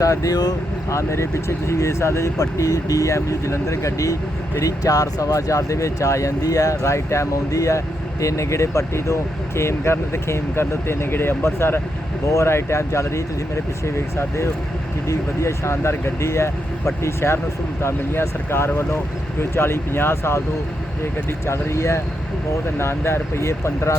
ਸਕਦੇ ਹੋ। ਆ ਮੇਰੇ ਪਿੱਛੇ ਤੁਸੀਂ ਵੇਖ ਸਕਦੇ ਹੋ ਜੀ, ਪੱਟੀ ਡੀਐਮਯੂ ਜਲੰਧਰ ਗੱਡੀ। ਜਿਹੜੀ 4 ਸਵਾ ਚਾਰ ਦੇ ਵਿੱਚ ਆ ਜਾਂਦੀ ਹੈ ਰਾਈਟ ਟਾਈਮ ਆਉਂਦੀ ਹੈ। ਤਿੰਨ ਗੇੜੇ ਪੱਟੀ ਤੋਂ ਖੇਮ ਕਰਨ ਤੇ ਖੇਮ ਕਰਨ ਤੋਂ ਤਿੰਨ ਗੇੜੇ ਅੰਮ੍ਰਿਤਸਰ। ਬਹੁਤ ਰਾਈਟ ਟਾਈਮ ਚੱਲ ਰਹੀ ਤੁਸੀਂ ਮੇਰੇ ਪਿੱਛੇ ਵੇਖ ਸਕਦੇ ਹੋ, ਕਿੰਨੀ ਵਧੀਆ ਸ਼ਾਨਦਾਰ ਗੱਡੀ ਹੈ। ਪੱਟੀ ਸ਼ਹਿਰ ਨੂੰ ਸਹੂਲਤਾਂ ਮਿਲੀਆਂ ਸਰਕਾਰ ਵੱਲੋਂ, ਜੋ 40 50 ਸਾਲ ਤੋਂ ਇਹ ਗੱਡੀ ਚੱਲ ਰਹੀ ਹੈ। ਬਹੁਤ ਆਨੰਦ ਹੈ, ਰੁਪਈਏ 15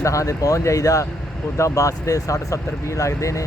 ਦਹਾਂ ਦੇ ਪਹੁੰਚ ਜਾਈਦਾ। ਉੱਦਾਂ ਬੱਸ 'ਤੇ 60 70 ਰੁਪਏ ਲੱਗਦੇ ਨੇ।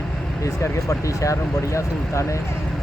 ਇਸ ਕਰਕੇ ਪੱਟੀ ਸ਼ਹਿਰ ਨੂੰ ਬੜੀਆਂ ਸਹੂਲਤਾਂ ਨੇ।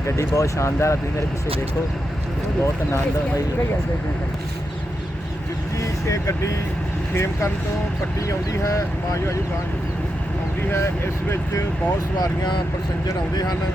ਗੱਡੀ ਬਹੁਤ ਸ਼ਾਨਦਾਰ ਹੈ ਤੁਸੀਂ ਮੇਰੇ ਪਿੱਛੇ ਦੇਖੋ। ਬਹੁਤ ਆਨੰਦ ਆਈ ਜਿੱਕੀ ਇਹ ਗੱਡੀ ਖੇਮਕਰਨ ਤੋਂ ਪੱਟੀ ਆਉਂਦੀ ਹੈ ਮਾਜੋ ਆਜੂ ਗਾਂ ਆਉਂਦੀ ਹੈ। ਇਸ ਵਿੱਚ ਬਹੁਤ ਸਵਾਰੀਆਂ ਪੈਸੇਂਜਰ ਆਉਂਦੇ ਹਨ,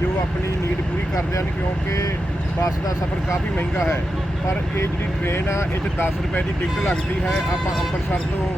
ਜੋ ਆਪਣੀ ਨੀਡ ਪੂਰੀ ਕਰਦੇ ਹਨ, ਕਿਉਂਕਿ ਬੱਸ ਦਾ ਸਫ਼ਰ ਕਾਫੀ ਮਹਿੰਗਾ ਹੈ। ਪਰ ਇਹ ਜਿਹੜੀ ਟ੍ਰੇਨ ਆ, ਇਹ 'ਚ 10 ਰੁਪਏ ਦੀ ਟਿਕਟ ਲੱਗਦੀ ਹੈ। ਆਪਾਂ ਅੰਮ੍ਰਿਤਸਰ ਤੋਂ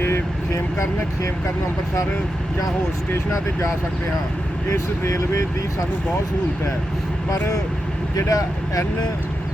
ਇਹ ਖੇਮਕਰਨ ਖੇਮਕਰਨ ਅੰਮ੍ਰਿਤਸਰ ਜਾਂ ਹੋਰ ਸਟੇਸ਼ਨਾਂ ਤੇ ਜਾ ਸਕਦੇ ਹਾਂ। ਇਸ ਰੇਲਵੇ ਦੀ ਸਾਨੂੰ ਬਹੁਤ ਸਹੂਲਤ ਹੈ। ਪਰ ਜਿਹੜਾ ਐਨ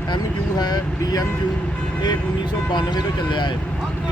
ਐਮਯੂ ਹੈ, ਡੀ ਐੱਮ ਯੂ, ਇਹ 1992 ਤੋਂ ਚੱਲਿਆ ਹੈ।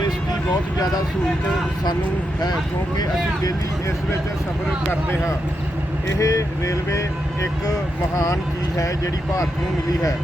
ਇਸ ਦੀ ਬਹੁਤ ਜ਼ਿਆਦਾ ਸਹੂਲਤ ਸਾਨੂੰ ਹੈ, ਕਿਉਂਕਿ ਅਸੀਂ ਡੇਲੀ ਇਸ ਵਿੱਚ ਸਫ਼ਰ ਕਰਦੇ ਹਾਂ। ਇਹ ਰੇਲਵੇ ਇੱਕ ਮਹਾਨ ਚੀਜ਼ ਹੈ, ਜਿਹੜੀ ਭਾਰਤ ਨੂੰ ਮਿਲੀ ਹੈ।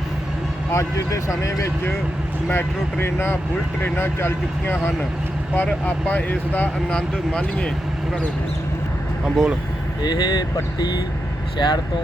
ਅੱਜ ਦੇ ਸਮੇਂ ਵਿੱਚ ਮੈਟਰੋ ਟ੍ਰੇਨਾਂ, ਬੁਲਟ ਟ੍ਰੇਨਾਂ ਚੱਲ ਚੁੱਕੀਆਂ ਹਨ। ਪਰ ਆਪਾਂ ਇਸ ਦਾ ਆਨੰਦ ਮਾਣੀਏ ਥੋੜਾ ਰੋਕੋ ਹਾਂ ਬੋਲ। ਇਹ ਪੱਟੀ ਸ਼ਹਿਰ ਤੋਂ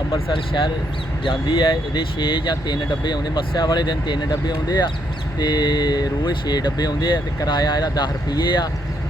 ਅੰਮ੍ਰਿਤਸਰ ਸ਼ਹਿਰ ਜਾਂਦੀ ਹੈ। ਇਹਦੇ 6 ਜਾਂ 3 ਡੱਬੇ ਆਉਂਦੇ। ਮੱਸਿਆ ਵਾਲੇ ਦਿਨ 3 ਡੱਬੇ ਆਉਂਦੇ ਆ ਤੇ ਰੋਜ਼ 6 ਡੱਬੇ ਆਉਂਦੇ ਆ ਤੇ ਕਿਰਾਇਆ ਇਹਦਾ 10 ਰੁਪਏ ਆ।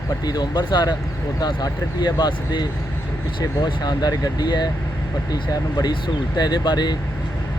ਪੱਟੀ ਤੋਂ ਅੰਮ੍ਰਿਤਸਰ ਉੱਦਾਂ 60 ਰੁਪਏ ਬੱਸ ਦੇ। ਪਿੱਛੇ ਬਹੁਤ ਸ਼ਾਨਦਾਰ ਗੱਡੀ ਹੈ। ਪੱਟੀ ਸ਼ਹਿਰ ਨੂੰ ਬੜੀ ਸਹੂਲਤ ਹੈ ਇਹਦੇ ਬਾਰੇ।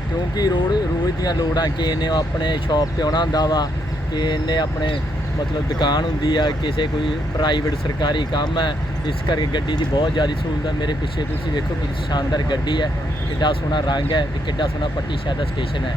ਕਿਉਂਕਿ ਰੋਡ ਰੋਜ਼ ਦੀਆਂ ਲੋੜਾਂ ਕਿ ਇਹਨੇ ਆਪਣੇ ਸ਼ਾਪ ਤੇ ਆਉਣਾ ਹੁੰਦਾ ਵਾ ਕਿ ਇਹਨੇ ਆਪਣੇ ਮਤਲਬ ਦੁਕਾਨ ਹੁੰਦੀ ਆ ਕਿਸੇ ਕੋਈ ਪ੍ਰਾਈਵੇਟ ਸਰਕਾਰੀ ਕੰਮ ਹੈ ਇਸ ਕਰਕੇ ਗੱਡੀ ਦੀ ਬਹੁਤ ਜ਼ਿਆਦਾ ਸਹੂਲਤ ਹੈ ਮੇਰੇ ਪਿੱਛੇ ਤੁਸੀਂ ਵੇਖੋ ਕਿ ਸ਼ਾਨਦਾਰ ਗੱਡੀ ਹੈ ਕਿੱਡਾ ਸੋਹਣਾ ਰੰਗ ਹੈ ਤੇ ਕਿੱਡਾ ਸੋਹਣਾ ਪੱਟੀ ਸ਼ਹਿਰ ਦਾ ਸਟੇਸ਼ਨ ਹੈ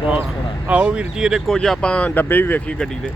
ਬਹੁਤ ਸੋਹਣਾ। ਆਓ ਵੀਰ ਜੀ ਇਹਦੇ ਕੁਝ ਆਪਾਂ ਡੱਬੇ ਵੀ ਵੇਖੀ ਗੱਡੀ ਦੇ।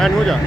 ਐਨ ਹੋ ਜਾ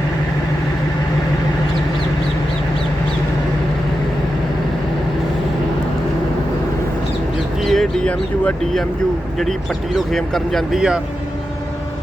ਵੀਰ ਜੀ ਇਹ ਡੀਐਮਯੂ ਹੈ ਡੀਐਮਯੂ ਜਿਹੜੀ ਪੱਟੀ ਤੋਂ ਖੇਮ ਕਰਨ ਜਾਂਦੀ ਆ,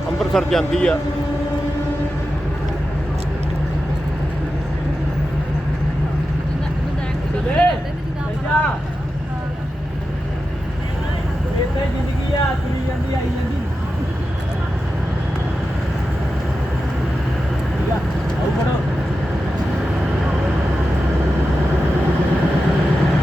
ਅੰਮ੍ਰਿਤਸਰ ਜਾਂਦੀ ਆ। ਇੱਥੇ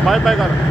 ਬਾਏ ਬਾਏ ਕਰ।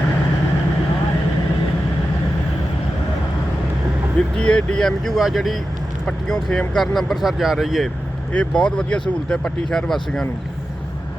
ਵੀਰ ਜੀ ਇਹ ਡੀਐਮਯੂ ਆ ਜਿਹੜੀ ਪੱਟੀਆਂ ਖੇਮ ਕਰਨ ਅੰਮ੍ਰਿਤਸਰ ਜਾ ਰਹੀ ਏ। ਇਹ ਬਹੁਤ ਵਧੀਆ ਸਹੂਲਤ ਹੈ ਪੱਟੀ ਸ਼ਹਿਰ ਵਾਸੀਆਂ ਨੂੰ।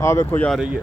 ਆ ਵੇਖੋ ਜਾ ਰਹੀ ਹੈ